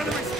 Enemy